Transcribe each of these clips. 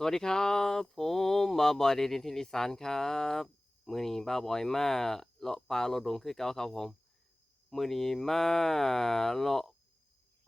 สวัสดีครับผมบาบอยเดดินทินอีสานครับมือนี้บาบอยมาเลาะปลาเลาะดงคือเก่าครับผมมือนี้มาเลาะ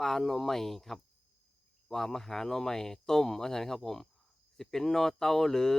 ปลาหน่อใหม่ครับ ว่ามาหาหน่อใหม่ต้มว่าซั่นครับผมสิเป็นนอเต้าหรือ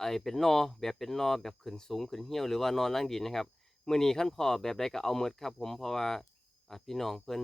ไอเป็นนอแบบเป็นนอแบบขึ้นสูงขึ้นเหี่ยวหรือว่านอนล่างดินนะครับมือนี้ขั้นพอแบบใดก็เอาหมดครับ ผมเพราะว่าพี่น้องเพิ่น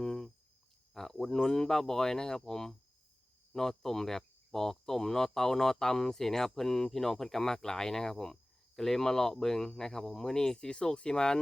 อ่าอุดหนุนบ้าบอยนะครับ ผมนอต้มแบบ ปอกต้มนอเตานอตำสินะครับเพิ่นพี่น้องเพิ่นก็มากหลายนะครับ ผมก็เลยมาเลาะเบิงนะครับผมมื้อนี้สีโศกสีมัน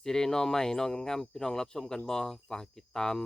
สิได้หนอใหม่นองามๆพี่น้องรับชมกันบ่ฝากติดตาม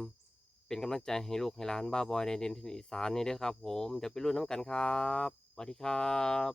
เป็นกำลังใจให้ลูกให้หลานบ้าบอยในดินถิ่นอีสานนี่ด้วยครับ ผมเดี๋ยวไปรุ่นน้ำกันครับสวัสดีครับ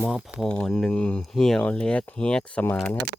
มอพอหนึ่งเหี่ยวเล็กเฮกสมานครับ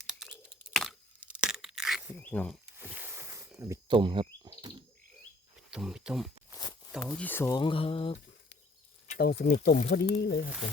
พี่น้องบิดต้มครับ ต้มบิต้มเตาที่สองครับเตาสมิตต้มพอดีเลยครับผม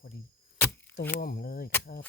พอดีต้มเลยครับ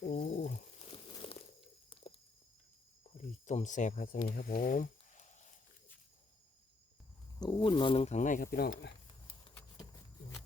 โอ้พอดีต้มแสบครับสนี้ครับผมโอ้นอนหนึ่งถังในครับพี่น้อง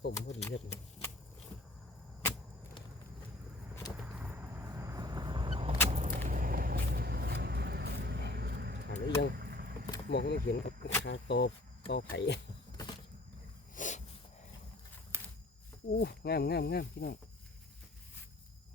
ต้มพอดีครับหาได้ ยังมองไม่เห็นคาโตโตไผ่อู้งามงามงามพี่น้อง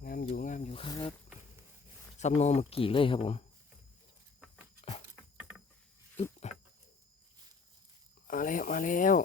งามอยู่งามอยู่ครับซับโนเมื่อกี้เลยครับผมมาแล้วมาแล้ว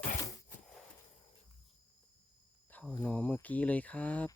เท่าหนอเมื่อกี้เลยครับ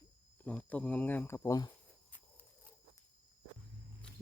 หนอต้มงามๆครับผม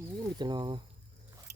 นี่มีแต่นอ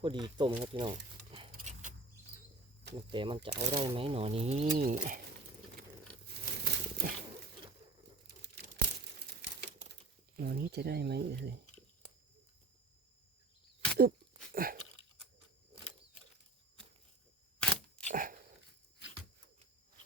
อดีต้มครับพี่น้องแต่มันจะเอาได้ไหมหนอนี้หนอนี้จะได้ไหมเอ่ยอึ๊บ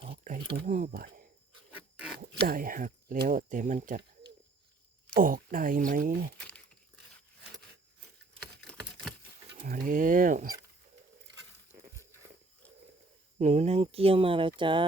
ออกได้บ่เนาะบาดได้หักแล้วแต่มันจะออกได้ไหม มาแล้วหนูนางเกี้ยวมาแล้วจ้า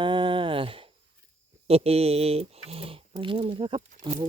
เฮ้มาแล้วมาแล้วครับโอ้โห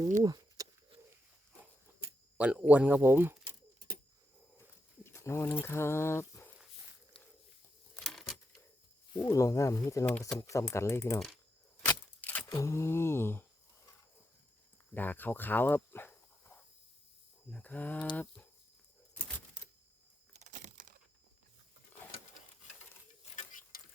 อ้วนๆครับผมนอนนึงครับอู้นอนงามนี่จะนอนซ้ำๆกันเลยพี่น้องนี่ดาขาวๆครับนะครับ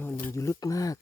นอนยังอยู่ลึกมาก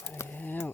มาแล้ว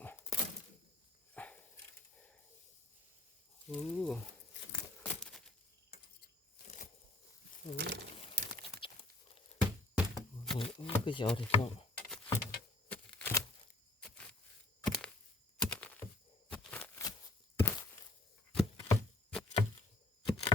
อู้อู้นี่โอ้ก็เสียวเด็กน้อง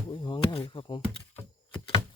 อุ้ยหัวงามอยู่ ครับผม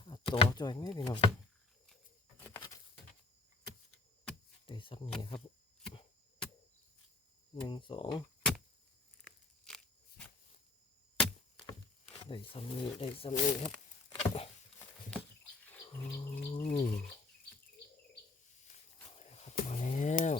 อัดต่อจอยไหมพี่น้องได้ซับนี่ครับหนึ่งสองได้ซัมนี่ได้ซัมนี่ครับครับมาแล้ว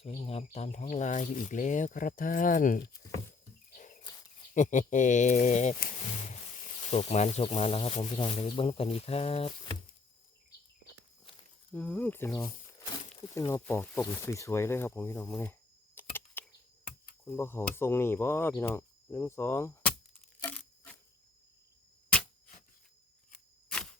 สวยงามตามท้องลายอยู่อีกแล้วครับท่าน โชคมันโชคมันแล้วครับ ผมพี่น้องเดี๋ยวไปเบิ้งกันอีครับอืมจะรอนี่เป็นรอปอกต้มสวยๆเลยครับ ผมพี่น้องมึงไงคุณบ่เขาทรงนี่บ่พี่น้องหนึ่งสอง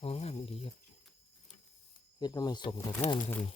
อ๋องามดีครับเฮ็ดทำไมสมกับงามครับนี่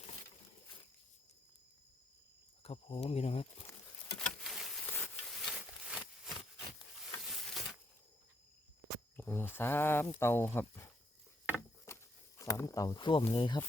ครับผมพี่น้องครับ สามเต่าครับสามเต่าต้วมเลยครับ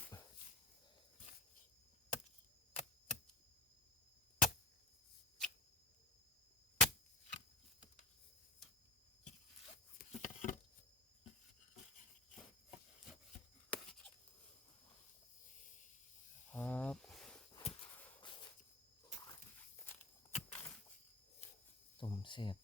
ต้มเสียบ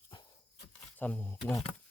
ำนี่พี่น้อง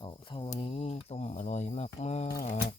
เต่าเท่านี้ต้มอร่อยมากมาก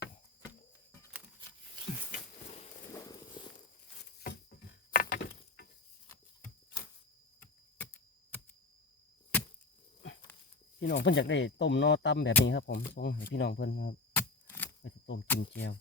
พี่น้องเพิ่นอยากได้ต้มนอตั้มแบบนี้ครับ ผมส่งให้พี่น้องเพิ่นครับไปต้มกินแจว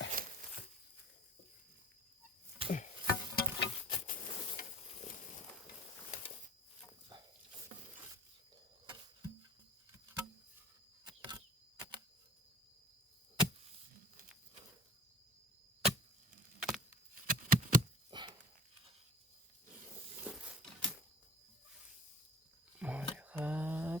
มาแล้วครับ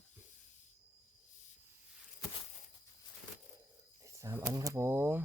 สามอันครับผม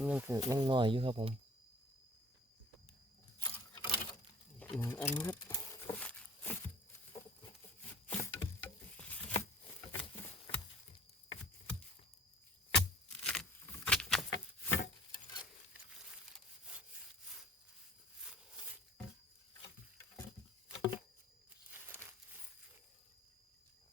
จำนวนคือนั่งน้อยอยู่ครับผมอีกหนึ่งอันครับ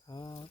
ครับ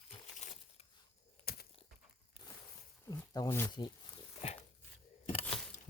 เตานี่สิ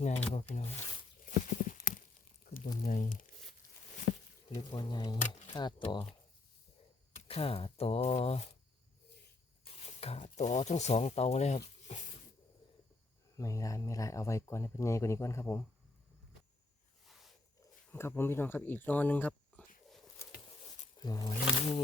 ง่ายกว่าพี่น้องคือบนใหญ่หรือบนใหญ่ค่าต่อค่าต่อค่าต่อทั้งสองเตาเลยครับ ไม่ได้ไม่ได้เอาไว้ก่อนให้เป็นใหญ่กว่านี้ก่อนครับผมครับผมพี่น้องครับอีกนอนหนึ่งครับนอนนี่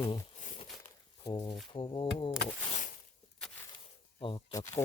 โผล่โผล่ออกจากโก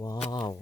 ว้าว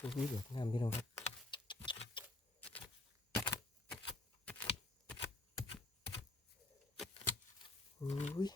อุ้ยเดือดงามพี่น้องครับ อุ้ย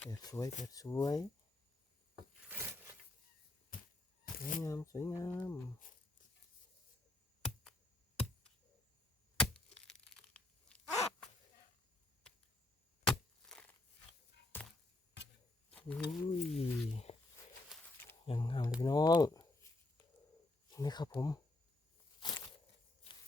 แบบสวยแบบสวยสวยงามสวยงามอุ้ยยังงามเลยพี่น้องเห็นไหมครับผม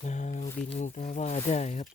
นางบินก็ว่าได้ครับ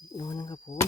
อีกนอนหนึงครับผม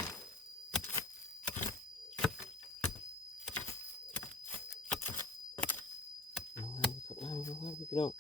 นอนครับนอนนอนพี่น้อง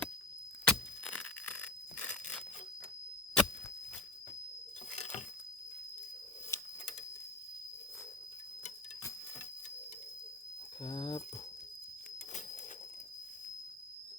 ครับ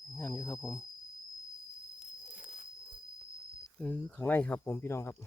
สวยงามอยู่ครับผมเออข้างในครับผมพี่น้องครับ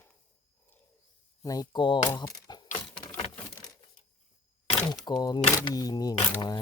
ในกอครับในกอมีดีมีหน่อไม้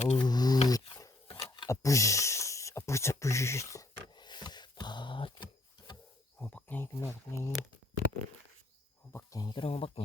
เอาอะปุชอะปุชอะปุชพาดหัวบักไงเป็นหน้าบักไงหัวบักไงก็ต้องบักไง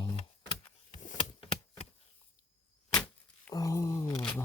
อืม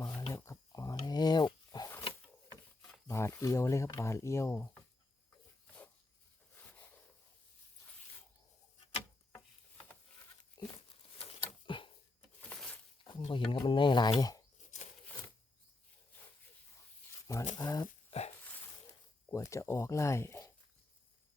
มาแล้วครับมาแล้ว บาทเอียวเลยครับบาทเอียว คุณพอเห็นครับมันแน่หลายมาแล้วครับ กว่าจะออกไล่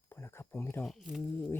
พอแล้วครับผมพี่น้องอุ้ย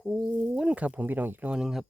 พูน ครับผมพี่น้องอีกนอนหนึงครับ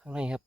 ข้างในครับ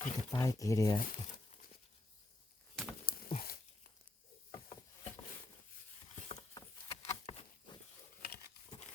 นี่จะป้ายเกเรีย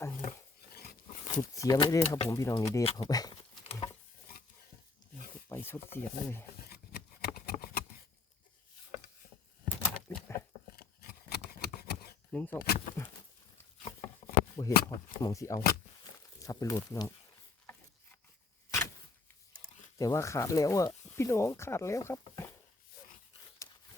อันนี้สุดเสียบเลยครับผมพี่น้องนี่เดฟเข้าไปเดี๋ยวไปสุดเสียบเลยหนึ่งสองบ่เห็นหอดหมองสิเอา สับไปโหลดพี่น้องแต่ว่าขาดแล้วอะพี่น้องขาดแล้วครับ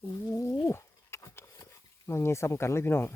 โอ้มาเงยซ้ำกันเลยพี่น้อง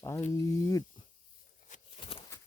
ไป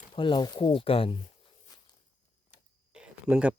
เพราะเราคู่กันเหมือนกับ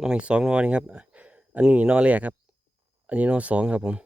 นออีกสองนอนี่ครับ อันนี้นอแรกครับ อันนี้นอสองครับผม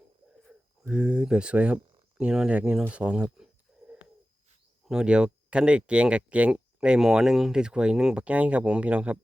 เฮ้ยแบบสวยครับ นี่นอแรกนี่นอสองครับ นอเดียวคันได้แกงกับแกงในหมอหนึ่งที่ถวยหนึ่งบักง่ายครับผมพี่น้องครับ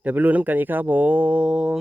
เดี๋ยวไปรู้น้ำกันอีกครับผม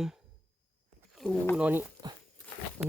อู้นอนี่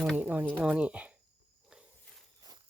นอนี่นอนี่นอนี่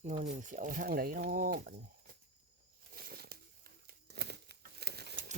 นอนี่สิเอาทางไหนเนาะ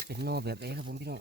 เป็นนอแบบไหนครับผมพี่น้อง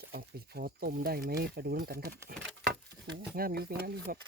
จะเอาไปพอต้มได้ไหมไปดูน้ำกันครับงามอยู่เป็นงามอยู่ครับ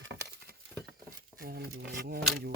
งามอยู่งามอยู่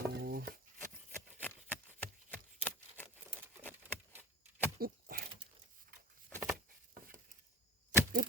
อึ๊บอึ๊บ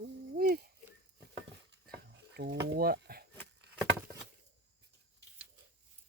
อุ้ยขาวตัว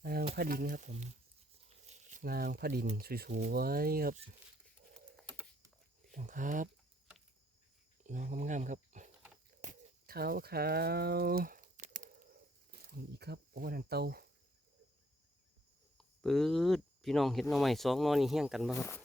นางพระดินครับผมนางพระดินสวยๆครับน้องครับน้องงามๆครับขาวขาวนี่อีกครับโอ้นันเตาปื๊ดพี่น้องเห็นหน่อใหม่สองนอนี่เฮี้ยงกันบ้างครับ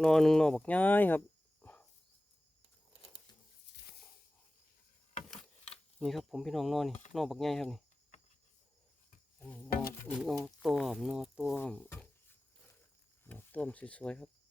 นอหนึ่งนอบักง่ายครับ นี่ครับผมพี่น้องนอนี่นอบักง่ายครับนี่อันนี้หนอนตัวนอต้มนอต้มนอต้มสวยๆครับ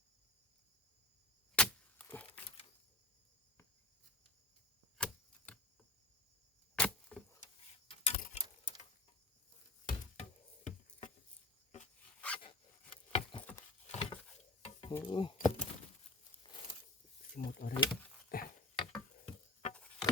สมุดเอาได้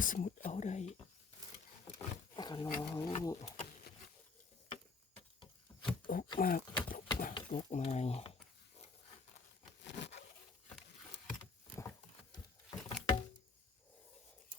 สมุดเอาได้แล้วก็น้องลกมากลกมากลกม้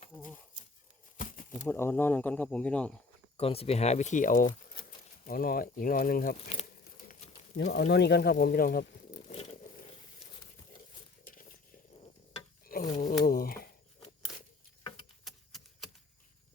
โอ้เดี๋ยวพูดเอานอนนั่นก่อนครับผมพี่น้อง ก่อนสิไปหาวิธีเอา เอานอนอีกนอนหนึ่งครับ เดี๋ยวเอานอนนี้ก่อนครับผมพี่น้องครับ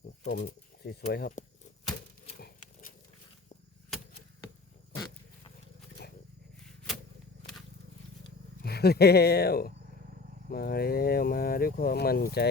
นี่ต้มสวยๆครับ แล้ว มาแล้วมาด้วยความมั่นใจ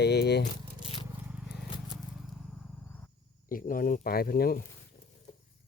อีกนอนหนึ่งปลายเพิ่นยัง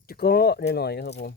จะก็ได้หน่อยครับผม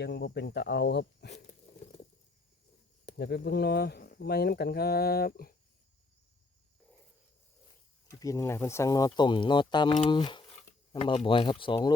ยังบ่เป็นตะเอาครับเดี๋ยวไปเบิ่งนอไม่น้ำกันครับพี่พี่นึงไหนะเพิ่นสั่งนอต้มนอตำน้ำบาบอยครับสองโล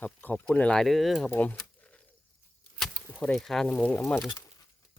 ครับขอบคุณหลาย ๆเด้อครับผมพอได้ค่าน้ำมงน้ำมัน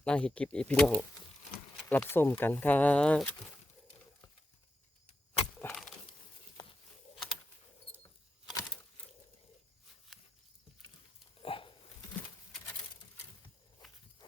น่าเห็ดกิบอีพี่น้องรับส้มกันครับ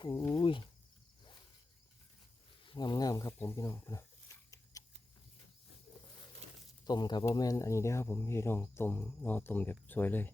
อุ้ยงามๆครับผมพี่น้องนะต้มกับโบแมนอันนี้เด้ครับผมพี่น้องต้มนอต้มแบบสวยเลย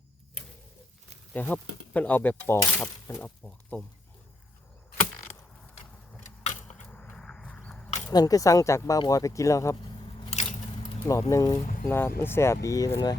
แต่ครับเป็นเอาแบบปอกครับเป็นเอาปอกต้ม นั่นก็สั่งจากบาบอยไปกินแล้วครับ หลอบหนึ่งนะมันแสบดีเป็นไง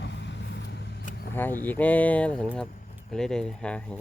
หาอีกแน่เห็นครับก็เลยได้หาให้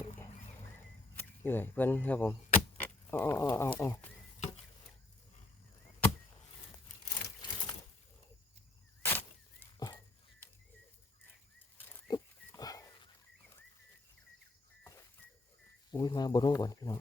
เอื่อยเพื่อนครับผมอาเอาเอาเอาเอาอุ้ยมาบนห้องก่อนพี่น้อง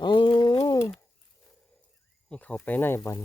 เอา ให้เขาไปไหนบัดน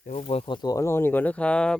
เดี๋ยวบอยขอตัวอนอนนี่ก่อนนะครับ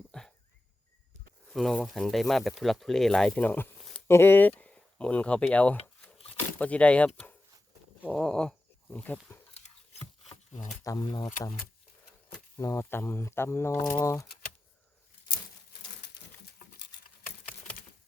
นอนหันได้มาแบบทุลักทุเลหลายพี่น้องหมุนเขาไปเอาก็ที่ได้ครับอ๋ออ๋อนี่ครับนอตำนอตำนอตำตำนอ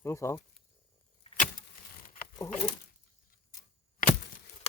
หนึ่งสองโอ้โห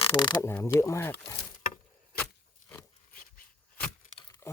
ทงพัดหนามเยอะมาก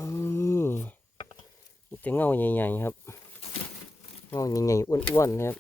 อืมมีแต่เงาใหญ่ๆครับ เงาใหญ่ๆอ้วนๆนะครับ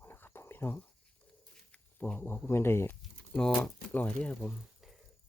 นะครับผมพี่น้องบอกบอกว่าเป็นได้นอหน่อยเดียวครับผม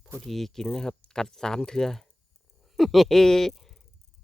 พอดีกินเลยครับ กัดสามเทือ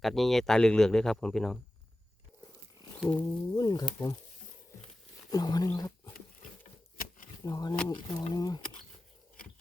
กัดใหญ่ๆตาเหลือกๆเลยครับผมพี่น้องโอ้ยครับผมนอหนึ่งครับนอหนึ่งอีกนอหนึ่ง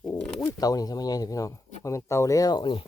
โอ้ยเตานี่ทำไมไงเถอะพี่น้องมันเป็นเตาแล้วนี่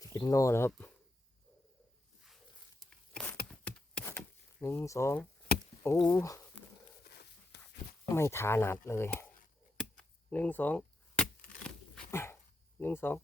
จะเป็นนอแล้วครับหนึ่งสองโอ้ไม่ทานาดเลยหนึ่งสองหนึ่งสอง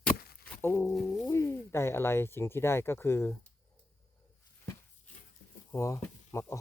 โอ้ยได้อะไรสิ่งที่ได้ก็คือ หัวหมักอ้อ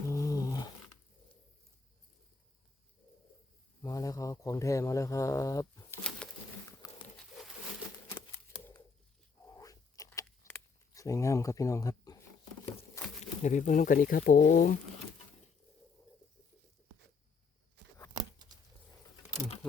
อื มาแล้วครับ ของแท้มาแล้วครับสวยงามครับพี่น้องครับ เดี๋ยวไปเบิ่งน้ำกันอีกครับผม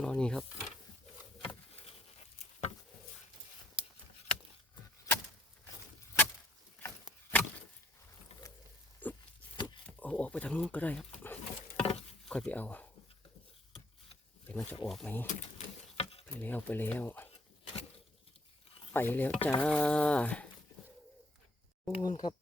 รอนี่ครับเอาออกไปทางนู้นก็ได้ครับ ค่อยไปเอา มันจะออกไหมไปแล้วไปแล้ว ไปแล้วจ้านู่นครับ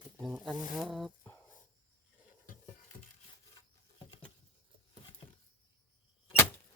อีกหนึ่งอันครับ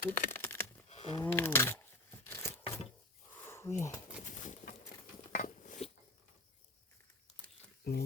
ปึ๊บอืมอุ้ยนี่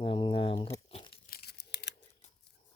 งามงามๆครับ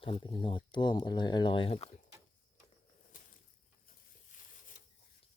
ทำเป็นหนอดต้วมอร่อยอร่อยๆครับ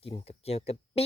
กินกับเจียวกะปิ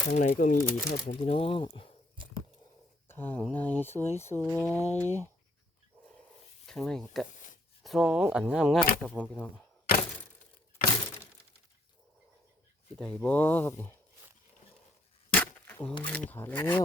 ข้างในก็มีอีกครับผมพี่น้อง ข้างในสวยๆ ข้างในกะสองอันงามงามๆครับผมพี่น้องสิได้บ่ครับนี่อืมขาแล้ว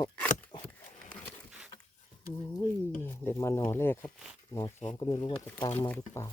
อุ้ยเด็ดมาหน่อแรกครับ หน่อสองก็ไม่รู้ว่าจะตามมาหรือเปล่า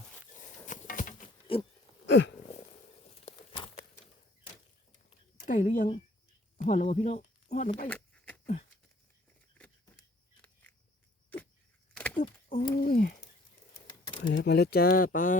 ใกล้หรือยังหอดแล้วพี่น้องหอดแล้วไปโอ้ยมาแล้วมาแล้วจ้าปา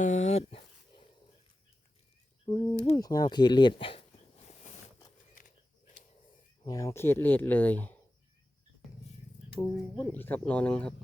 ดอุ้ยเงาเขตเลียดเงาเขตเลียดเลย อู้ยอีกครับนอหนึ่งครับ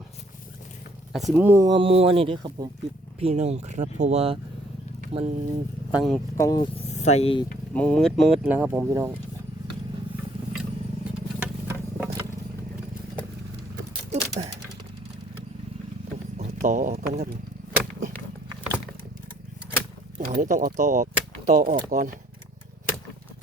อาจสิมัวมัวนี่เด้อครับผมพี่พี่น้องครับ เพราะว่ามันตั้งกล้องใส่มืดมืดนะครับ ผมพี่น้องต่อออกก่อนครับอ๋อนี่ต้องเอาต่อออกต่อออกก่อน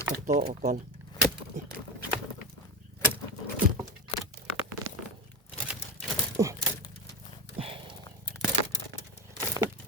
เอาต่อออกก่อน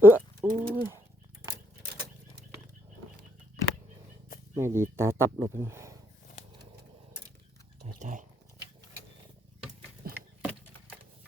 เอออู้ยไม่ดี ตับหลบมันตายตาย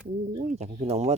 อู้ยอยากให้พี่น้องว่า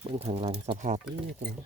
เบื้องทางหลังสภาพนี่เป็นไง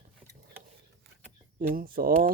หนึ่งสอง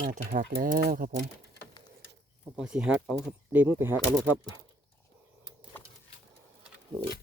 น่าจะหักแล้วครับผมพอสิหักเอาครับเดมือไปหักเอาลูกครับ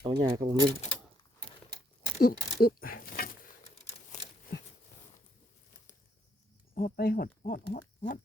เอาหญ้าครับผมนี่อึ๊บอึ๊บหอ ดไปหดหดหดหอด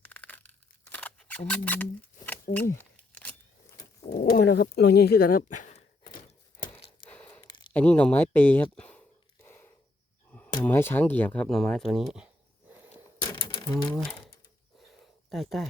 อืมโอ้ยโอ้มาแล้วครับหน่อยใหญ่ขึ้นกันครับ อันนี้หน่อไม้เปรย์ครับหน่อไม้ช้างเหยียบครับหน่อไม้ตัวนี้โอ้ยใต้ใต้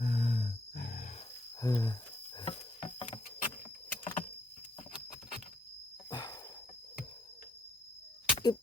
อืมอืมอึ๊บ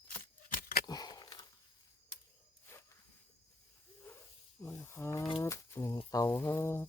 มาแล้ว ครับหนึ่งเตาครับ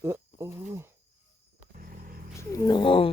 เออโอ้ยน้อง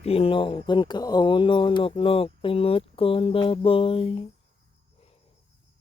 พี่น้องเพิ่นก็เอานอนอกนอกไปหมดก่อนบาบอย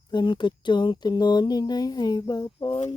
เพิ่นก็จองแต่นอนนี่ไหนให้บาบอย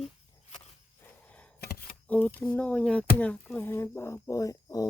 เอาแต่นอนยากยากมาให้บาบอยเอา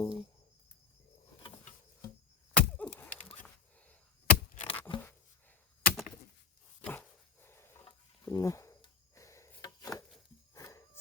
นะ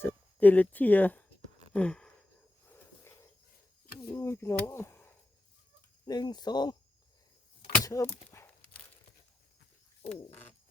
สเจลเทียอืมพี่น้องหนึ่งสองเชิบ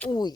อุ้ย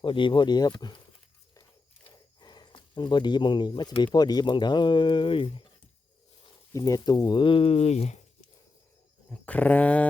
พอดีพอดีครับ มันพอดีบางนี้มันจะไปพอดีบางเด้ออีเมตูเอ้ยนะครั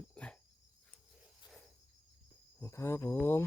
บ ครับผม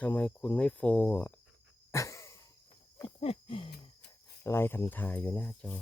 ทำไมคุณไม่โฟอะไล่ทำถ่ายอยู่หน้าจอ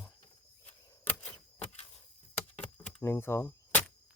หนึ่งสอง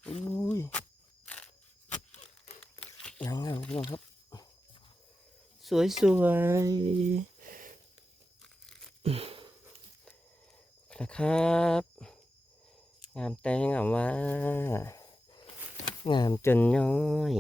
อุ้ยยังไงพี่น้องครับ สวยสวยๆนะครับ งามแต่งามว่า งามจนย้อย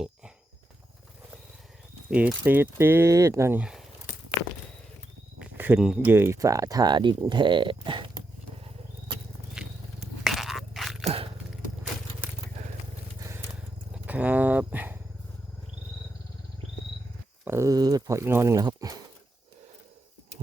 ปีตีตีนั่นนี่ขึ้นเยื่อยฝ่าถาดินแท้ครับเปิดพออีกนอนหนึ่งแล้วครับ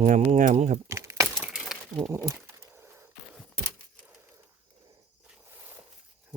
งามงามครับโอ้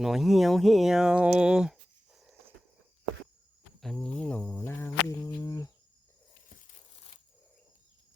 หน่อเหี่ยวเหี่ยว อันนี้างดิน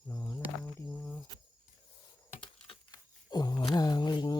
หน่อนางดินหน่อนางลิง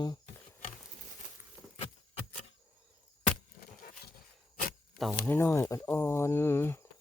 เต่าน้อยๆอ่อนๆ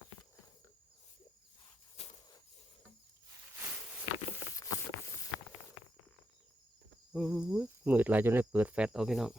อู้ยมืดหลายจนได้เปิดแฟลชเอาพี่น้อง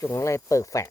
จงอะไรเปิดแฟลช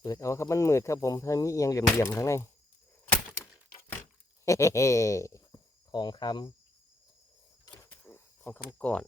เปิดเอาครับมันมืดครับผมถ้ามีเอียงเหลี่ยมๆทั้งในเฮ้ๆทองคำทองคำก่อน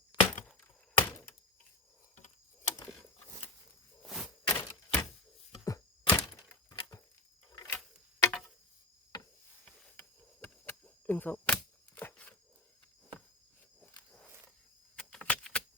หนึ่งสอง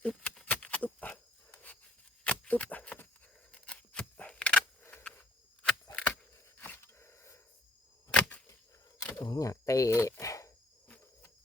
อึ๊บอึ๊บอึ๊บโอ้ยอยากเตะ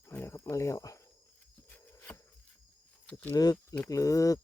มาแล้วครับมาแล้วลึกลึกลึก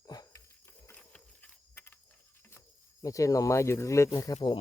ไม่ใช่หน่อไม้อยู่ลึกๆนะครับผม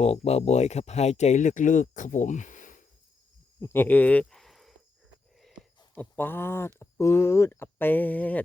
บอกบาบอยครับหายใจลึกๆครับผมอปาดอปืดอเปด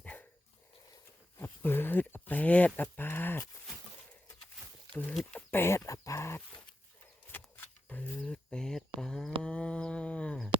อะปืดอะเป็ดอะปาดปืดอะเป็ดอะปาด เปิดแปดปาด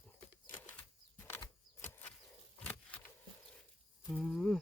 อืม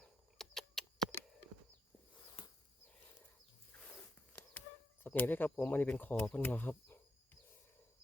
สักนี้ ด้วยครับ ผมอันนี้เป็นขอเพิ่นเหรอครับ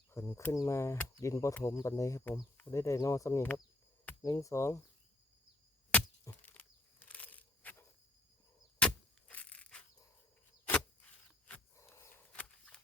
เพิ่นขึ้นมาดินปฐมปันเลยครับ ผมได้ได้นอสักนี้ครับหนึ่งสอง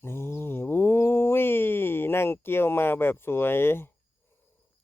นี่อุ้ยนั่งเกี่ยวมาแบบสวย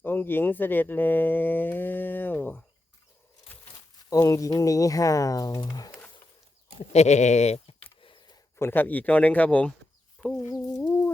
องค์หญิงเสด็จแล้ว องค์หญิงหนีห่าวเฮ้ ผลครับอีกนอหนึงครับผมพู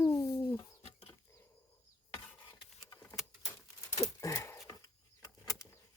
น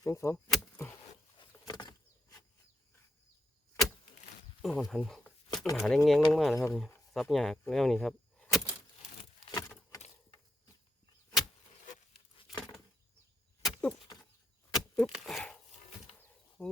หนึ่งสองโอ้โหหันหนาแรงเงี้ยงลงมานะครับนี่ซับหยากแล้วนี่ครับโอ้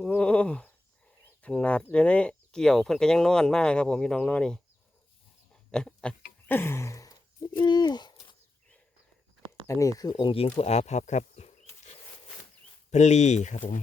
ขนาดเดี๋ยวนี้เกี่ยวเพิ่นก็ยังนอนมากครับผมพี่น้องนอนนี่ อันนี้คือองค์หญิงผู้อาภัพครับเพิ่นลีครับผม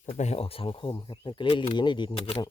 เพิ่นไปออกสังคมครับเพิ่นก็เลยลีในดินนี่พี่น้อง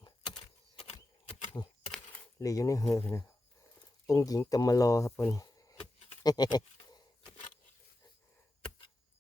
ลีอยู่ในเฮือนะองค์หญิงกำมารอครับคนนี้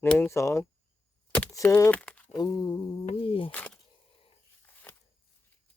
หนึ่งสองเซิร์ฟอุ้ย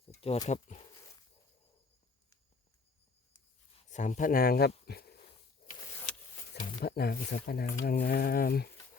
สุดยอดครับ สามพระนางครับ สามพระนางสามพระนางงาม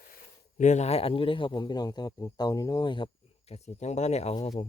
ๆเรือหลายอันอยู่ด้ครับผมพี่น้องแต่ว่าเป็นเตาน้อยครับกสิยังบ้านได้เอาครับผม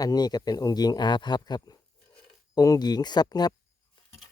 อันนี้ก็เป็นองค์หญิงอาภัพครับ องค์หญิงซับงับ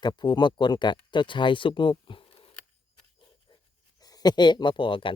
กับภูมากวนกับเจ้าชายซุบงุบมาพอกัน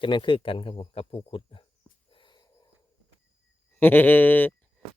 จะเป็นคือกันครับผมกับผู้ขุด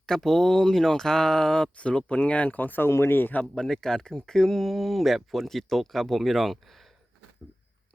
ครับผมพี่น้องครับ สรุปผลงานของเซามือนี้ครับ บรรยากาศคึมๆแบบฝนจิตกครับ ผมพี่น้อง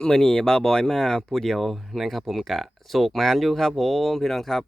มือนี้บาบอยมาผู้เดียวนะครับ ผมกะโศกมานอยู่ครับ ผมพี่น้องครับ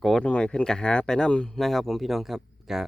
โกดหน่อยเพิ่นกะหาไปนํนะครับ ผมพี่น้องครับกะ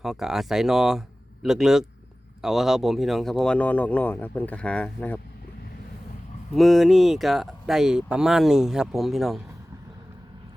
เฮากะอาศัยนอเลิกๆเอาครับ ผมพี่น้องครับเพราะว่านอนนอกนอกนะเพิ่อนกะหานะครับ มือนี่ก็ได้ประมาณนี้ครับ ผมพี่น้อง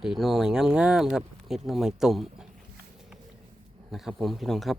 ได้หน่อไม้งามๆครับ เห็ดน่อไม้ต้มนะครับ ผมพี่น้องครับ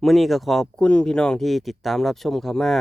เมื้อนี้ก็ขอบคุณพี่น้องที่ติดตามรับชมเขามา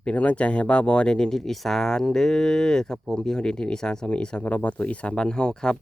เป็นกำลังใจให้บ้าบอยในดินทิศอีสานเด้อครับผมพี่ของดินทิศอีสานสามีอีสานพรบตัวอีสานบ้านเฮาครับ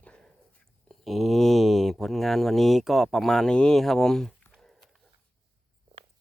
นี่ผลงานวันนี้ก็ประมาณนี้ครับผม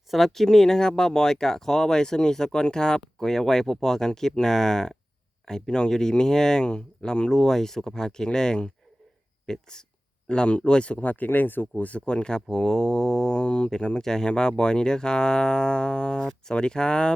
สำหรับคลิปนี้นะครับบ้าบอยกะขอไว้สนิทสกอนครับก็อย่าไว้พบพอกันคลิปหน้าไอพี่น้องอยู่ดีไม่แห้งร่ำรวยสุขภาพแข็งแรงเป็น ร่ำรวยสุขภาพแข็งแรงสุขุสุขคนครับ ผมเป็นกำลังใจให้บ้าบอยนี่ด้อครับ สวัสดีครับ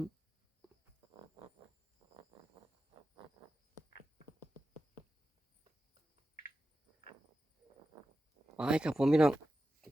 ไปครับผมพี่น้อง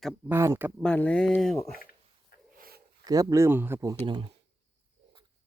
กลับบ้านกลับบ้านแล้ว เกือบลืมครับผมพี่น้อง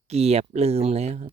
เกียบลืมแล้วครับ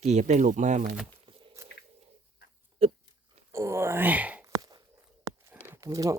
เกียบได้หลบมาใหม่ โอ้ยพี่น้อง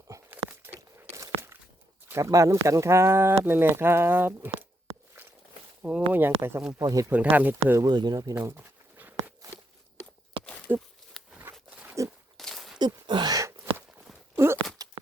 กลับบ้านน้ำกันครับแม่แม่ครับ โอ้ยังไปสักพอเห็ดเผิงท่ามเห็ดเพอเวอร์อยู่เนาะพี่น้องอึ๊บอึ๊บอึ๊บเออ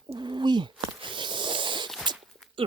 อุ้ยอื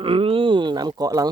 มน้ำเกาะหลัง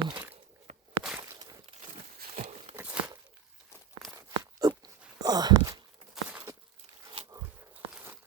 อึบ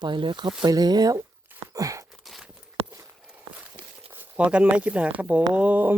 ไปแล้วครับไปแล้ว พอกันไหมคลิปหนาครับผม